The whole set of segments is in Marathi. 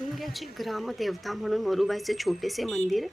माटुंग्याची ग्रामदेवता म्हणून मरुबाईचे छोटेसे मंदिर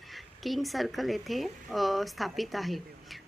किंग सर्कल येथे स्थापित आहे.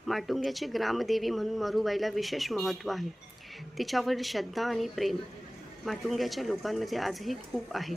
माटुंग्याची ग्रामदेवी म्हणून मरुबाईला विशेष महत्त्व आहे. तिच्यावरील श्रद्धा आणि प्रेम माटुंग्याच्या लोकांमध्ये आजही खूप आहे.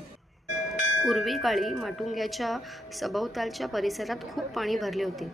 पूर्वी काळी माटुंग्याच्या सभोवतालच्या परिसरात खूप पाणी भरले होते.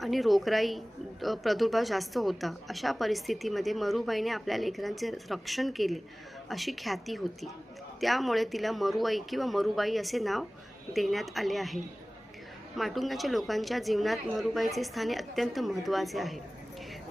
आणि रोगराई प्रादुर्भाव जास्त होता. अशा परिस्थितीमध्ये मरुबाईने आपल्या लेकरांचे रक्षण केले अशी ख्याती होती. त्यामुळे तिला मरुआई किंवा मरुबाई असे नाव देण्यात आले आहे. माटुंगाच्या लोकांच्या जीवनात मरुबाईचे स्थान अत्यंत महत्त्वाचे आहे.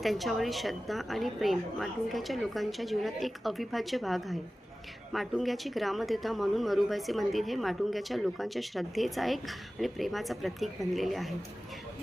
त्यांच्यावरील श्रद्धा आणि प्रेम माटुंग्याच्या लोकांच्या जीवनात एक अविभाज्य भाग आहे. माटुंग्याची ग्रामदेवता म्हणून मरुबाईचे मंदिर हे माटुंग्याच्या लोकांच्या श्रद्धेचा एक आणि प्रेमाचा प्रतीक बनलेले आहे.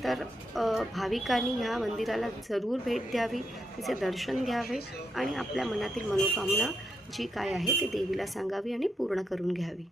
तर भाविकांनी ह्या मंदिराला जरूर भेट द्यावी तिचे दर्शन घ्यावे आणि आपल्या मनातील मनोकामना जी काय आहे ती देवीला सांगावी आणि पूर्ण करून घ्यावी.